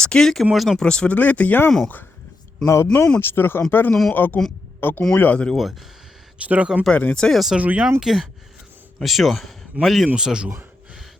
Скільки можна просвердлити ямок на одному 4 амперному акум... акумуляторі? Ой, 4 амперний. Це я сажу ямки. Ось маліну сажу.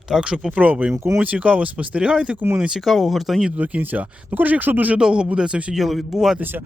Так що попробуємо. Кому цікаво, спостерігайте, кому не цікаво, гортаніть до кінця. Ну, коротше, якщо дуже довго буде це все діло відбуватися,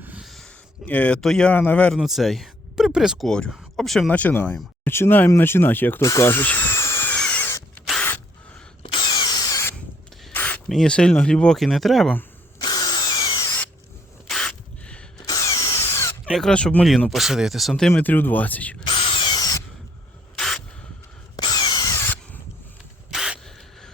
е, то я, напевно, цей при- прискорю. В общем, починаємо. Починаємо починати, як то кажуть. Мені сильно глибокий не треба. Якраз щоб маліну посадити, сантиметрів 20.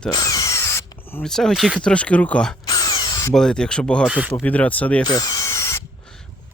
Так. Від цього тільки трошки рука болить, якщо багато попідряд садити.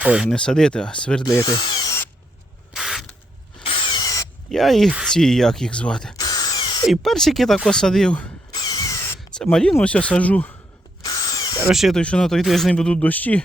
Ой, не садити, а свердлити. Я і ці, як їх звати. І персики тако садив. Це маліну ось сажу. Я розчитую, що на той тиждень будуть дощі.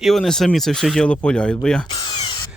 І вони самі це все діло поляють, бо я.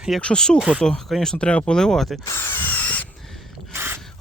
Якщо сухо, то, звісно, треба поливати.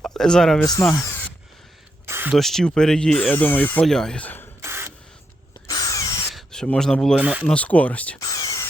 Але зараз весна. Дощі впереді, я думаю, поляють. Що можна було на, на скорость.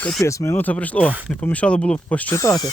Капець, минута прийшла. О, не помішало було посчитати.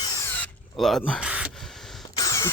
Ладно.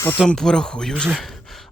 Потім порахую вже.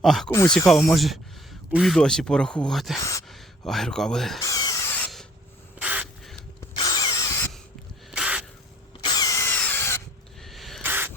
А, кому цікаво, може у відосі порахувати. Ай, рука болить.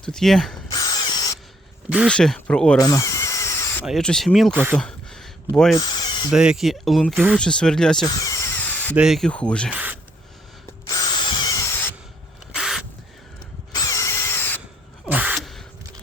Тут є більше проорано, а є щось мілко, то буває деякі лунки лучше свердляться, деякі хуже. О,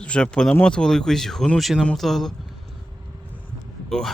вже понамотували якусь гонучі намотало. О,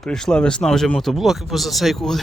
прийшла весна, вже мотоблоки позацейкували,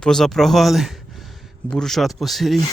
позапрогали, бурчат по селі.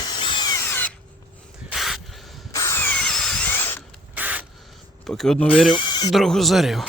Поки одну вирив, другу зарив.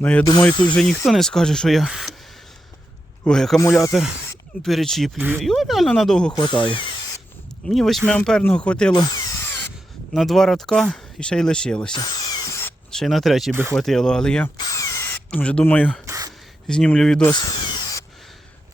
Ну я думаю, тут вже ніхто не скаже, що я Ой, акумулятор перечіплюю. Його реально надовго хватає. Мені 8 амперного хватило на два радка і ще й лишилося. Ще й на третій би хватило, але я вже думаю, знімлю відос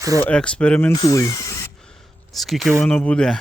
проекспериментую, скільки воно буде.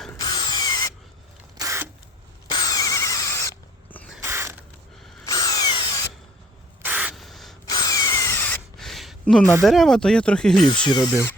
Ну, на дерева то я трохи глибші робив.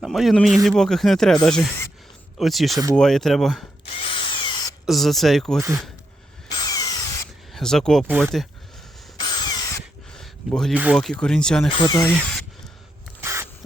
На маліну мені глибоких не треба, навіть оці ще буває треба зацейкувати, закопувати. Бо глибокі корінця не вистачає.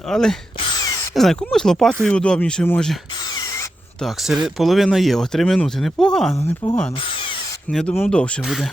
Але не знаю, комусь лопатою удобніше може. Так, серед... половина є, о, три минути. Непогано, непогано. Я думав довше буде.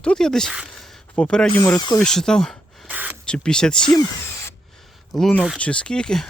Тут я десь в попередньому рядкові считав чи 57 лунок, чи скільки.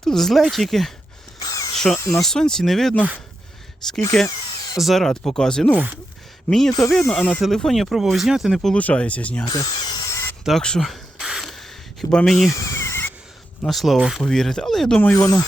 Тут зле тільки, що на сонці не видно, скільки зарад показує. Ну, мені то видно, а на телефоні я пробував зняти, не виходить зняти. Так що хіба мені на слово повірити. Але я думаю, воно,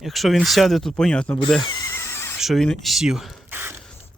якщо він сяде, тут понятно буде, що він сів.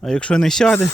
А якщо не сяде,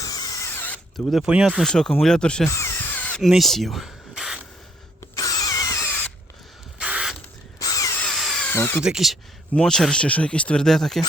то буде понятно, що акумулятор ще не сів. О, тут якийсь мочер чи що якесь тверде таке.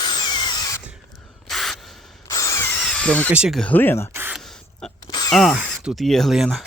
Прям якась як глина. А, тут є глина.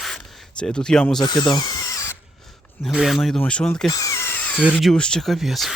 Це я тут яму закидав. Глина і думаю, що воно таке твердюще капець.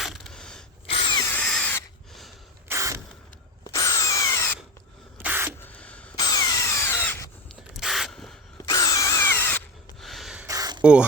О,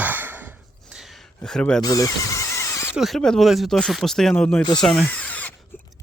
хребет болить. Тут хребет болить від того, що постійно одно і те саме.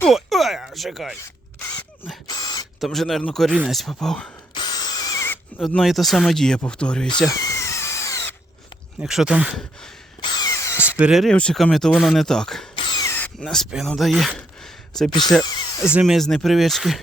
Ой, ой, чекай. Там же, мабуть, корінець попав. Одна і та сама дія повторюється. Якщо там з переривчиками, то воно не так. на спину дає. Це після зими з непривички.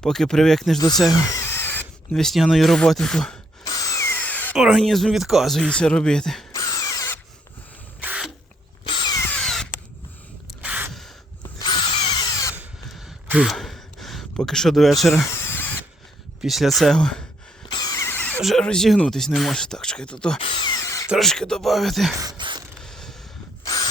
Поки привикнеш до цього весняної роботи, то організм відказується робити. Фух. Поки що до вечора після цього вже розігнутись не може. Так, чекай, тут трошки додати.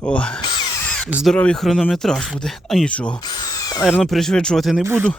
О, здоровий хронометраж буде. А нічого. Наверно, пришвидшувати не буду.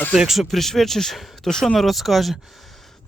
А то якщо пришвидшиш, то що народ скаже?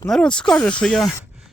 Народ скаже, що я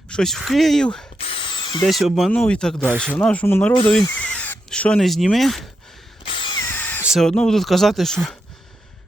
щось вклеїв, десь обманув і так далі. Нашому народові, що не зніми, все одно будуть казати, що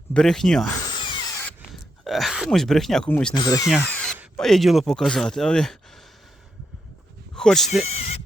брехня. Ех, комусь брехня, комусь не брехня. Моє діло показати, але хочете,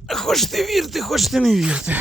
хочете вірте, хочете не вірте.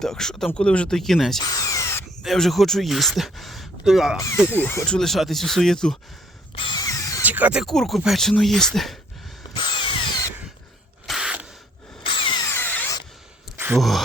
Так, що там, коли вже той кінець? Я вже хочу їсти. Хочу лишатись у суєту. Тікати курку печену їсти. О,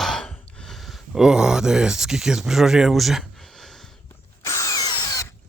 о де скільки прожив уже.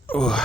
О.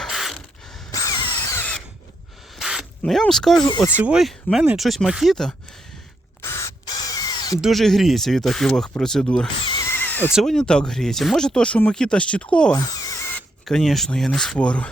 Ну я вам скажу, оцевой, в мене щось макіта дуже гріється від таких процедур. Оце не так гріється. Може то, що макіта щиткова, звісно, я не спору.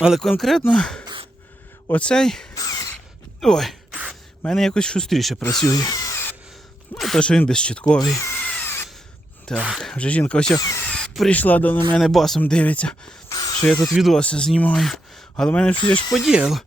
Але конкретно оцей. Ой, в мене якось шустріше працює. Ну, то, що він безщитковий. Так, вже жінка ось прийшла до мене басом дивиться, що я тут відоси знімаю. Але в мене щось ж по ділу.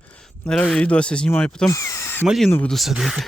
Зараз я відоси знімаю, потім маліну буду садити.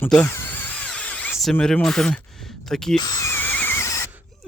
Ото з цими ремонтами такі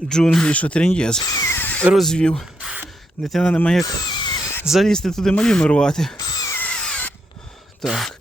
джунглі, що трендєз розвів. Дитина не має як залізти туди маліну рвати. Так.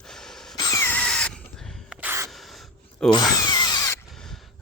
О.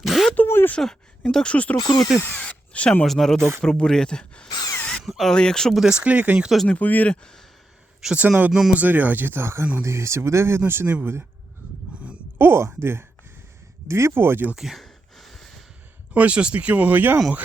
Ну я думаю, що він так шустро крутить, ще можна родок пробурити. Але якщо буде склейка, ніхто ж не повірить, що це на одному заряді. Так, а ну дивіться, буде видно чи не буде. О, де? Дві поділки. Ось ось такого ямок.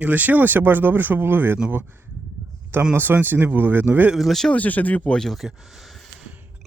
І лишилося, бач добре, що було видно, бо там на сонці не було видно. Ви- Лишилося ще дві поділки.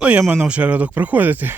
Ну, я мав ще радок проходити.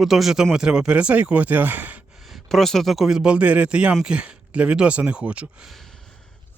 Вже тому треба перецейкувати, а просто тако відбалдирити ямки для відоса не хочу.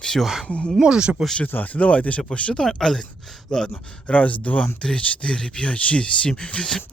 Все, можу ще посчитати. Давайте ще посчитаємо, але ладно. Раз, два, три, чотири, п'ять, шість, сім,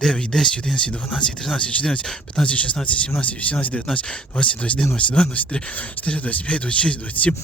дев'ять, десять, одинадцять, дванадцять, тринадцять, чотирнадцять, п'ятнадцять, шістнадцять, сімнадцять, вісімнадцять, дев'ятнадцять, двадцять, двадцять один, двадцять два, двадцять три, чотири, двадцять п'ять, двадцять шість, двадцять сім,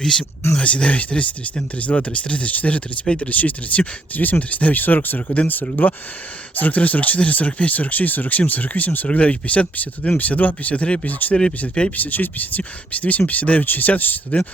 вісім, двадцять дев'ять, тридцять, тридцять один, тридцять два, тридцять три, тридцять чотири, тридцять п'ять, тридцять шість, тридцять сім, тридцять вісім, тридцять дев'ять, сорок, сорок один, сорок два, сорок три, сорок чотири, сорок п'ять, сорок шість, сорок сім, сорок вісім, сорок дев'ять, п'ятдесят, п'ятдесят один, п'ятдесят два, п'ятдесят три, п'ятдесят чотири, п'ятдесят п'ять, п'ятдесят шість, п'ятдесят сім, п'ятдесят вісім, п'ятдесят дев'ять, шістдесят, шістдесят один,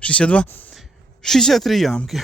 шістдесят два, 63 ямки.